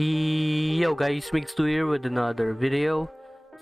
Yo guys, Mix2 here with another video.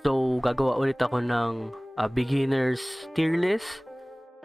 So, gagawa ulit ako ng uh, beginner's tier list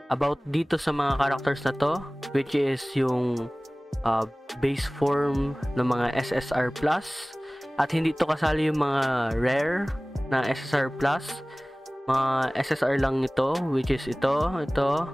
about dito sa mga characters na to, which is yung uh, base form ng mga SSR Plus. At hindi to kasali yung mga rare na SSR Plus. Mga SSR lang ito, which is ito, ito,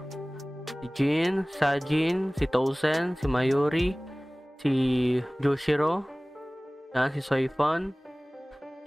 si Jin, Sajin, si Tosen, si Mayuri, si Joshiro, yan, si Soifan.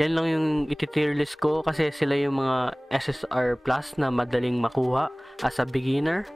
Yan lang yung iti-tier list ko kasi sila yung mga SSR Plus na madaling makuha as a beginner.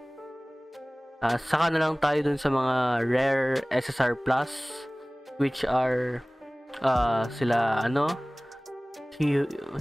Uh, saka na lang tayo dun sa mga rare SSR Plus which are uh, sila ano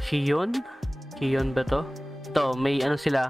Shion Shion ba to? Ito, may ano sila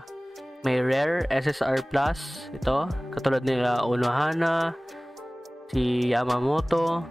may rare SSR Plus ito, katulad nila Unohana si Yamamoto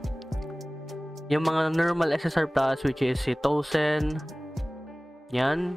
yung mga normal SSR Plus which is si Tosen yan.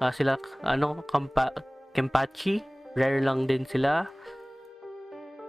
Uh, sila ano Kampa, Kempachi rare lang din sila.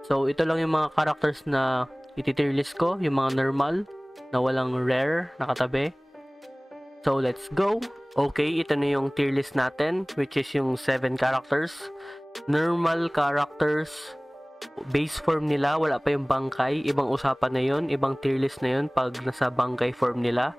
So ito lang yung mga characters na iti-tier list ko yung mga normal na walang rare nakatabi so let's go. Okay ito na yung tier list natin which is yung 7 characters. Normal characters base form nila, wala pa yung bangkay, ibang usapan na yon ibang tier list na yon pag nasa bangkay form nila.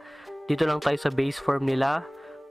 Dito lang tayo sa base form nila,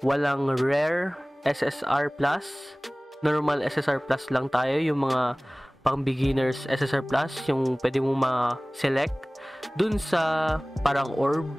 walang rare SSR plus, normal SSR plus lang tayo, yung mga pang beginners SSR plus, yung pwede mo ma-select. Dun sa parang orb,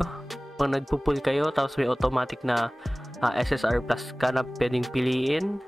pag nagpo-pull kayo, tapos may automatic na uh, ah, SSR plus ka na pwedeng piliin.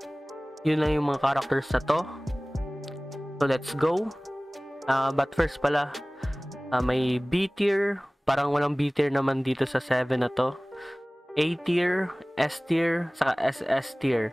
Yun lang yung mga characters na to So let's go. Uh, but first pala, uh, may B tier. Parang walang B tier naman dito sa 7 na to. A tier, S tier, saka SS tier.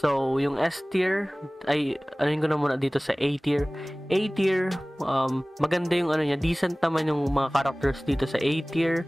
So, yung S tier, ay, ano ko na muna dito sa A tier. A tier, um, maganda yung ano niya, decent naman yung mga characters dito sa A tier.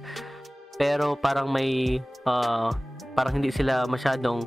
Pero parang may, uh, parang hindi sila masyadong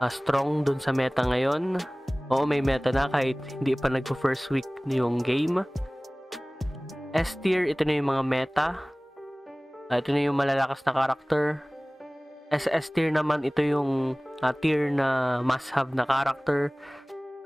uh, strong dun sa meta ngayon. Oo, may meta na kahit hindi pa nagpo-first week yung game. S tier, ito na yung mga meta. Uh, ito na yung malalakas na character. SS tier naman, ito yung uh, tier na must-have na character.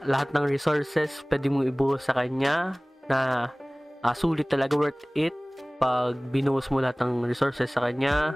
Lahat ng resources, pwede mong ibuhos sa kanya na uh, sulit talaga worth it pag binuhos mo lahat ng resources sa kanya.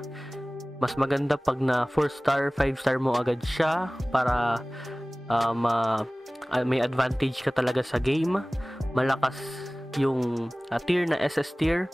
Mas maganda pag na 4 star, 5 star mo agad siya para uh, ma uh, may advantage ka talaga sa game. Malakas yung uh, tier na SS tier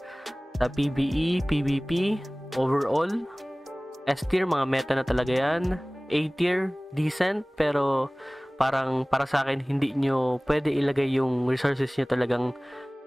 sa PBE, PvP, overall. S tier, mga meta na talaga yan. A tier, decent, pero parang para sa akin hindi nyo pwede ilagay yung resources nyo talagang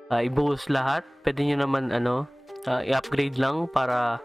uh, ibuhos lahat. Pwede nyo naman ano, uh, i-upgrade lang para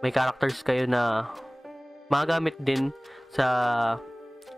may characters kayo na magamit din sa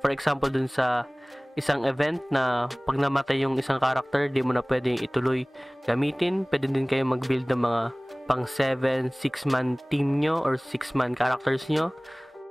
for example dun sa isang event na pag namatay yung isang character, di mo na pwedeng ituloy gamitin. Pwede din kayo mag-build ng mga pang 7, 6 man team nyo or 6 man characters nyo.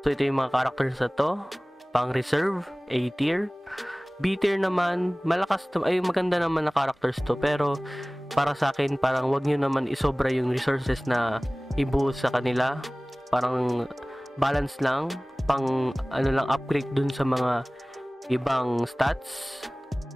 So ito yung mga characters na to. Pang reserve, A tier. B tier naman, malakas to, ay maganda naman na characters to pero para sa akin parang wag nyo naman isobra yung resources na ibuhos sa kanila. Parang balance lang, pang ano lang upgrade dun sa mga ibang stats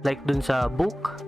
like dun sa book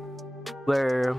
where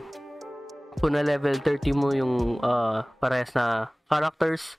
kung na level 30 mo yung uh, parehas na characters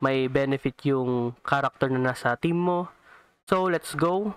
may benefit yung character na nasa team mo. So let's go.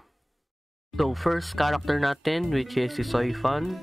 So first character natin which is si Soifan.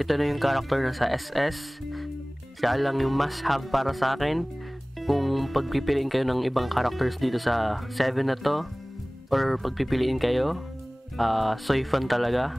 Ito na yung character na sa SS siya lang yung must have para sa akin. Kung pagpipiliin kayo ng ibang characters dito sa 7 na to or pagpipiliin kayo uh, soy fun talaga.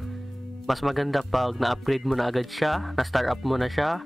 Mas maganda pag na-upgrade mo na agad siya, na-star up mo na siya.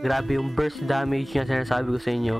Grabe yung burst damage niya sinasabi ko sa inyo.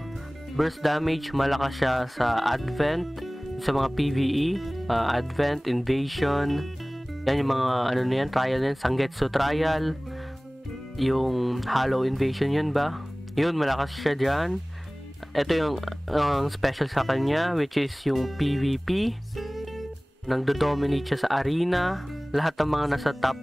Burst damage, malakas siya sa Advent, sa mga PvE, uh, ah, Advent, Invasion, yan yung mga ano na yan, trial yan, Sangetsu trial, yung Hollow Invasion yun ba? Yun, malakas siya dyan. Ito yung uh, special sa kanya, which is yung PvP nang dominate siya sa arena. Lahat ng mga nasa top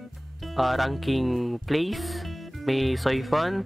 uh, ranking place may Soifon.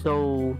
So,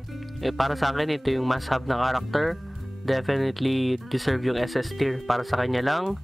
eh, para sa akin ito yung must have na character. Definitely deserve yung SS tier para sa kanya lang.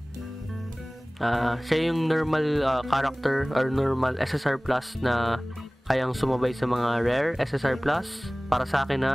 Uh, siya yung normal uh, character or normal SSR plus na kayang sumabay sa mga rare SSR plus. Para sa akin na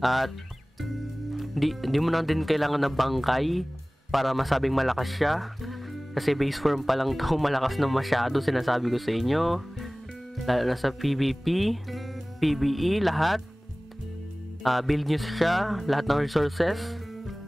at di, di mo na din kailangan na bangkay para masabing malakas siya. Kasi base form pa lang to malakas na masyado sinasabi ko sa inyo. Lalo na sa PvP PvE lahat. Uh, build nyo siya lahat ng resources.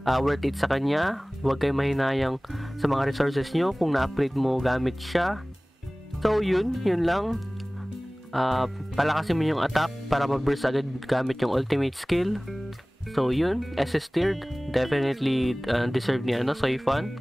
Uh, worth it sa kanya. Huwag kayo mahinayang sa mga resources nyo kung na-upgrade mo gamit siya. So yun yun lang. Uh, palakasin mo yung attack para ma-burst agad gamit yung ultimate skill so yun. SS tiered definitely uh, deserve niya no Soy Fun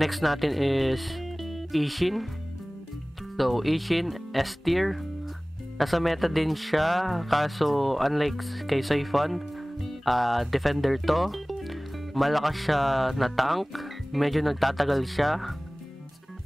next natin is Ishin. So Ishin S tier. Nasa meta din siya. Kaso unlike kay Soy Fun uh, defender to. Malakas siya na tank. Medyo nagtatagal siya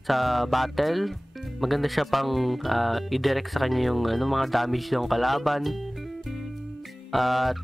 sa battle. Maganda siya pang uh, i-direct sa kanya yung ano, mga damage ng kalaban. At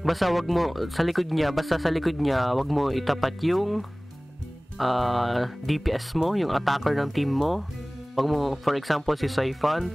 basta wag mo sa likod niya basta sa likod niya wag mo itapat yung uh, DPS mo yung attacker ng team mo. Wag mo for example si Siphon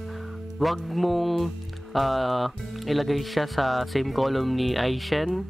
wag mong uh, ilagay siya sa same column ni Aishen.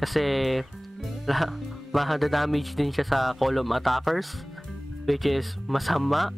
Kasi mahada-damage din siya sa column attackers which is masama.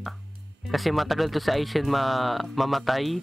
Kasi matagal to si Aishen ma mamatay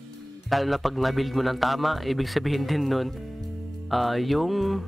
lalo na pag nabuild mo ng tama ibig sabihin din nun uh, yung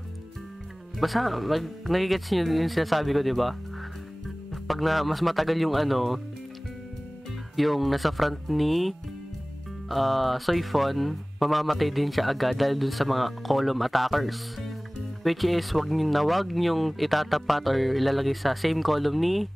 basta mag, nagigets nyo yung sinasabi ko di ba? Pag na mas matagal yung ano yung nasa front ni uh, Soyphon mamamatay din siya agad dahil dun sa mga column attackers. Which is wag niyo na wag niyong itatapat or ilalagay sa same column ni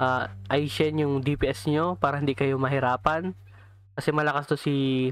uh, Aishen yung DPS nyo para hindi kayo mahirapan. Kasi malakas to si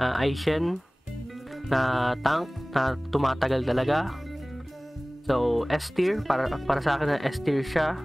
uh, Aishen na tank na tumatagal talaga. So S tier para, para sa akin na S tier siya.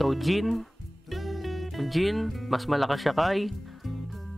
So Jin. Jin mas malakas siya kay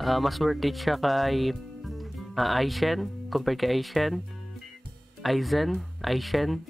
uh, mas worth it siya kay uh, Aishen compared kay Aishen. Aizen Aishen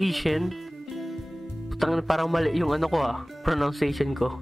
Ishen. Tang parang mali yung ano ko ah, pronunciation ko.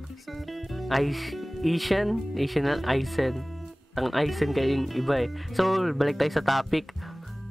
Asian, Asian na Aizen. Ang Aizen kayo yung iba eh. So, balik tayo sa topic.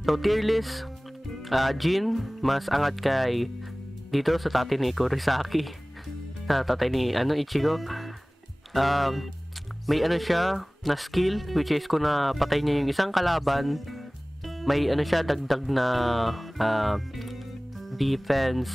So, tier list, uh, Jin, mas angat kay dito sa tatay ni Kurisaki. sa tatay ni ano, Ichigo. Um, may ano siya na skill which is kung na patay niya yung isang kalaban may ano siya dagdag na uh, defense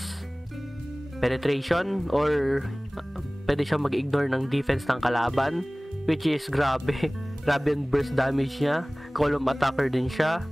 penetration or uh, pwede siya mag-ignore ng defense ng kalaban which is grabe grabe yung burst damage niya. Column attacker din siya.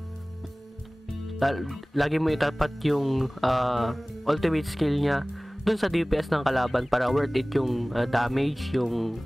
Lagi mo itapat yung uh, ultimate skill niya dun sa DPS ng kalaban para worth it yung uh, damage yung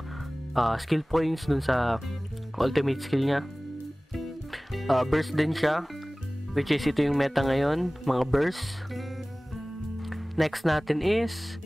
uh, skill points dun sa ultimate skill niya. Uh, burst din siya which is ito yung meta ngayon mga burst. Next natin is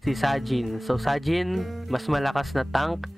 si Sajin. So Sajin, mas malakas na tank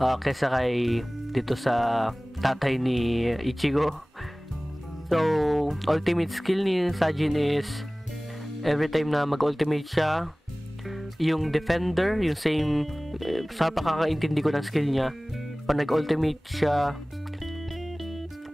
uh, kesa kay dito sa tatay ni Ichigo. So, ultimate skill ni Sajin is every time na mag-ultimate siya, yung defender, yung same eh, sa pakakaintindi ko ng skill niya, pag nag-ultimate siya,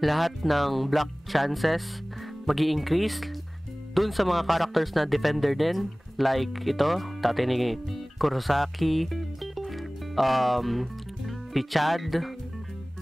lahat ng block chances magi increase dun sa mga characters na defender din like ito tatay ni Kurosaki um, si Chad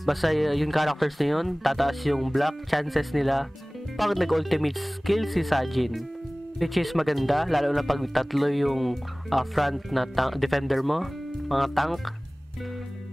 basta yung characters na yun tataas yung block chances nila. Pag nag ultimate skill si Sajin? Which is maganda lalo na pag tatlo yung uh, front na defender mo mga tank.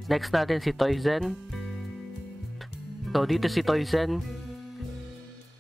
Next natin si Toyzen. So dito si Toyzen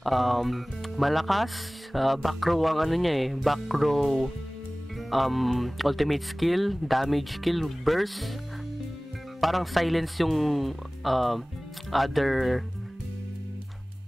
um, malakas. Uh, back row ang ano niya eh back row um, ultimate skill damage skill burst. Parang silence yung uh, other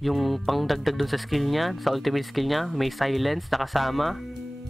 yung pangdagdag dun sa skill niya sa ultimate skill niya may silence na kasama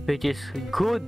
which is good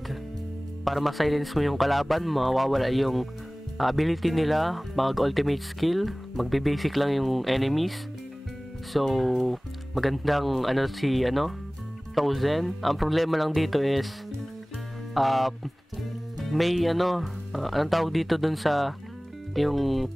para ma-silence mo yung kalaban mawawala yung ability nila mag ultimate skill magbe basic lang yung enemies So, magandang ano si ano, Thousand. Ang problema lang dito is uh, may ano, uh, anong tawag dito dun sa yung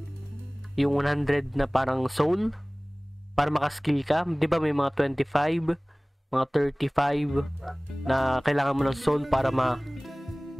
yung 100 na parang soul para makaskill ka. 'Di ba may mga 25, mga 35 na kailangan mo ng soul para ma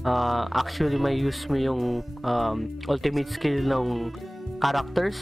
uh, actually may use mo yung um, ultimate skill ng characters?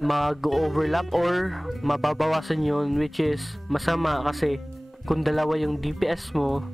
Mag-overlap or mababawasan yun which is masama kasi kung dalawa yung DPS mo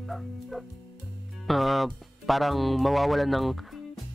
uh, parang mawawalan ng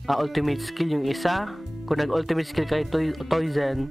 uh, ultimate skill yung isa kung nag-ultimate skill kay to- Toyzen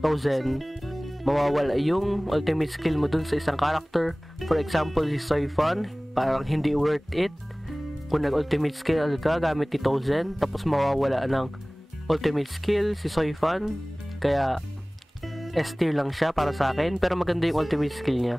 Tozen mawawala yung ultimate skill mo dun sa isang character. For example si Soifon parang hindi worth it. Kung nag-ultimate skill ka gamit ni Tozen tapos mawawala ng ultimate skill si Soifan kaya S tier lang siya para sa akin. Pero maganda yung ultimate skill niya.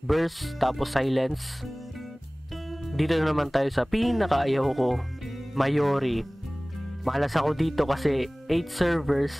Burst tapos silence. Dito na naman tayo sa pinakaayaw ko, Mayori. Malas ako dito kasi 8 servers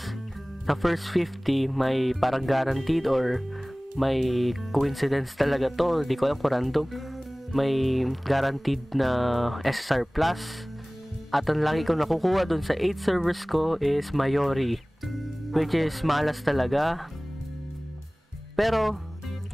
sa first 50 may parang guaranteed or may coincidence talaga to. Hindi ko alam kung random. May guaranteed na SSR Plus. At ang lagi ko nakukuha dun sa 8 servers ko is Mayori which is malas talaga pero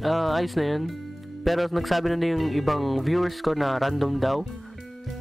uh, ayos na yun pero nagsabi na yung ibang viewers ko na random daw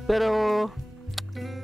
pero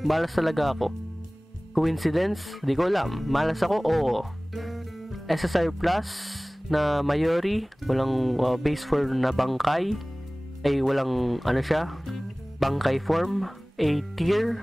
malas talaga ako coincidence? Di ko alam. Malas ako oo. SSR Plus na Mayori walang uh, base for na bangkay ay walang ano siya bangkay form. A tier.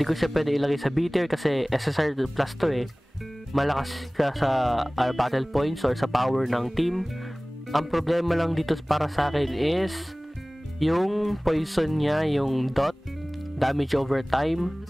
Di ko siya pwede ilagay sa B tier kasi SSR Plus to eh. Malakas ka sa uh, battle points or sa power ng team. Ang problema lang dito para sa akin is yung poison niya, yung dot, damage over time,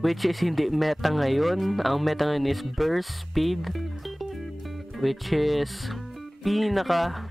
which is hindi meta ngayon. Ang meta ngayon is burst speed, which is pinaka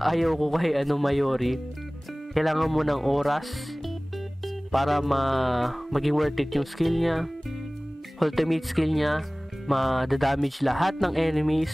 ayaw ko kay ano Mayori. Kailangan mo ng oras para ma maging worth it yung skill niya. Ultimate skill niya ma-damage lahat ng enemies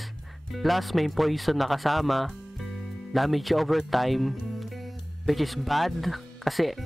plus may poison na kasama damage over time which is bad kasi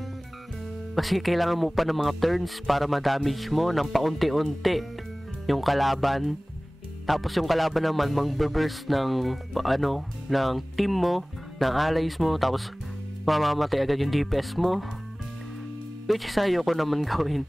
kasi kailangan mo pa ng mga turns para ma-damage mo ng paunti-unti yung kalaban. Tapos yung kalaban naman mang-burst ng ano ng team mo ng allies mo tapos mamamatay agad yung DPS mo. Which is ayoko naman gawin.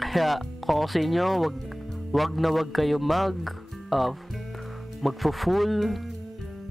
Kaya kung sa inyo wag wag na wag kayo mag uh, magfo full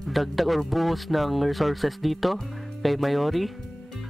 dagdag or buhos ng resources dito kay Mayori.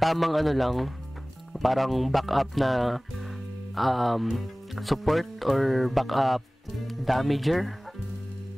Tamang ano lang parang backup na um, support or backup damager.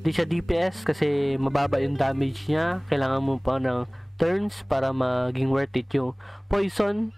Di siya DPS kasi mababa yung damage niya. Kailangan mo pa ng turns para maging worth it yung poison.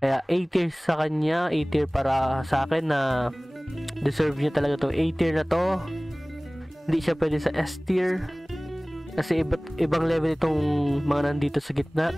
Kaya 8 tier sa kanya 8 tier para sa akin na deserve niya talaga to A tier na to. Hindi siya pwede sa S tier. Kasi iba't ibang level itong mga nandito sa gitna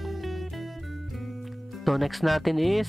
so next natin is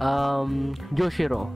um, Joshiro.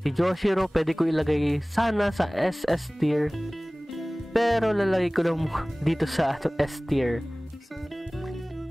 Si Joshiro pwede ko ilagay sana sa SS tier. Pero lalagay ko lang dito sa S tier.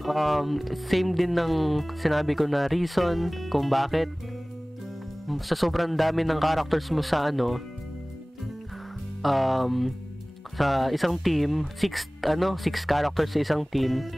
Um, same din ng sinabi ko na reason kung bakit sa sobrang dami ng characters mo sa ano um sa isang team six ano six characters sa isang team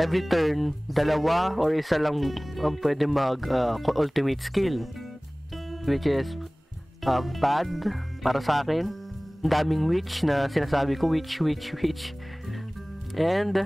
every turn dalawa or isa lang ang pwede mag uh, ultimate skill which is uh, bad para sa akin ang daming witch na sinasabi ko witch witch witch and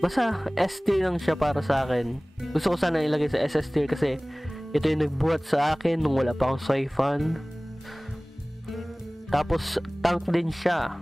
basta S tier lang siya para sa akin gusto ko sana ilagay sa SS tier kasi ito yung nagbuhat sa akin nung wala pa akong Soifan. Tapos, tank din siya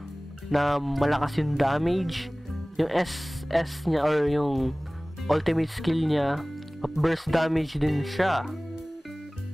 na malakas yung damage. Yung SS niya or yung ultimate skill niya, burst damage din siya.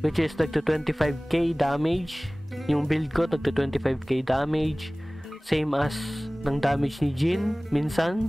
Which is nagto 25k damage. Yung build ko nagto 25k damage. Same as ng damage ni Jin minsan.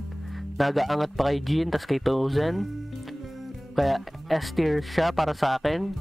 Nagaangat pa kay Jin tas kay Tozen kaya S tier siya para sa akin.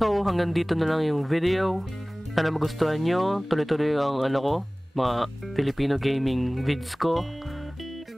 So hanggang dito na lang yung video. Sana magustuhan nyo. Tuloy-tuloy ang ano ko, mga Filipino gaming vids ko.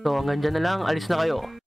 So hanggang dyan na lang. Alis na kayo.